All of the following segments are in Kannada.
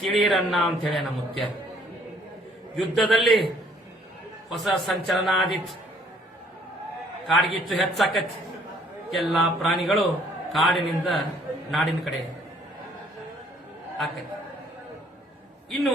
ತಿಳಿಯಿರಣ್ಣ ಅಂತ ಹೇಳಿ ನಮ್ಮ ಮುತ್ಯ ಯುದ್ಧದಲ್ಲಿ ಹೊಸ ಸಂಚಲನ ಆದಿತ್ತು ಕಾಡ್ಗಿಚ್ಚು ಹೆಚ್ಚಾಕತಿ. ಎಲ್ಲ ಪ್ರಾಣಿಗಳು ಕಾಡಿನಿಂದ ನಾಡಿನ ಕಡೆ ಆಕತಿ ಇನ್ನು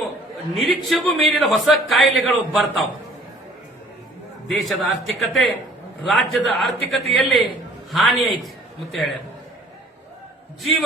ನಿರೀಕ್ಷೆಗೂ ಮೀರಿದ ಹೊಸ ಕಾಯಿಲೆಗಳು ಬರ್ತಾವ. ದೇಶದ ಆರ್ಥಿಕತೆ, ರಾಜ್ಯದ ಆರ್ಥಿಕತೆಯಲ್ಲಿ ಹಾನಿ ಐತಿ ಮತ್ತೆ ಹೇಳ್ಯಾರ. ಜೀವ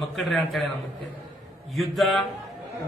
ಮಕ್ಕಳ್ರಿ ಅಂತೇಳಿ ನಂಬುತ್ತೆ ಯುದ್ಧ,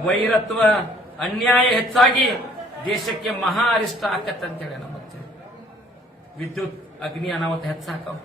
ವೈರತ್ವ, ಅನ್ಯಾಯ ಹೆಚ್ಚಾಗಿ ದೇಶಕ್ಕೆ ಮಹಾ ಅರಿಷ್ಟ ಆಕತ್ತೆ ಅಂತೇಳಿ ನಂಬುತ್ತೆ. ವಿದ್ಯುತ್, ಅಗ್ನಿ ಅನಾಹುತ ಹೆಚ್ಚಾಕವು.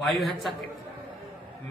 ವಾಯು ಹೆಚ್ಚಾಕೈತಿ.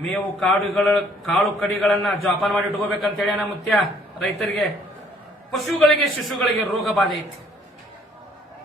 ಮೇವು ಕಾಡುಗಳ, ಕಾಳು ಕಡಿಗಳನ್ನ ಜೋಪಾನ ಮಾಡಿ ಇಟ್ಕೋಬೇಕಂತೇಳಿ ನಮ್ಮ ಮುತ್ಯ ರೈತರಿಗೆ. ಪಶುಗಳಿಗೆ, ಶಿಶುಗಳಿಗೆ ರೋಗ ಬಾಧೆ ಐತಿ.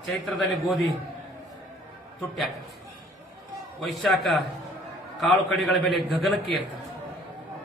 ಚೈತ್ರದಲ್ಲಿ ಗೋಧಿ ತುಟ್ಟಿ ಆಕೈತಿ. ವೈಶಾಖ ಕಾಳು ಕಡಿಗಳ ಬೆಲೆ ಗಗನಕ್ಕೆ ಇರ್ತೈತಿ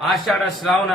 ಆಷಾಢ ಶ್ರಾವಣ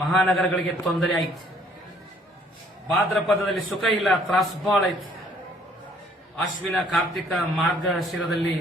ಮಹಾನಗರಗಳಿಗೆ ತೊಂದರೆ ಐತಿ ಭಾದ್ರಪದದಲ್ಲಿ ಸುಖ ಇಲ್ಲ, ತ್ರಾಸ್ ಬಾಳ ಐತಿ ಅಶ್ವಿನ, ಕಾರ್ತಿಕ ಮಾರ್ಗಶಿರದಲ್ಲಿ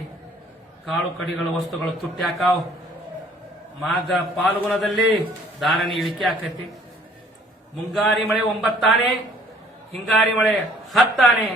ಕಾಳು ಕಡಿಗಳ ವಸ್ತುಗಳು ತುಟ್ಟಿ ಹಾಕಾವ್. ಮಾಘ ಪಾಲ್ಗುಣದಲ್ಲಿ ಧಾರಣೆ ಇಳಿಕೆ ಆಕೈತಿ. ಮುಂಗಾರಿ ಮಳೆ ಒಂಬತ್ತಾನೆ, ಹಿಂಗಾರಿ ಮಳೆ ಹತ್ತಾನೆ.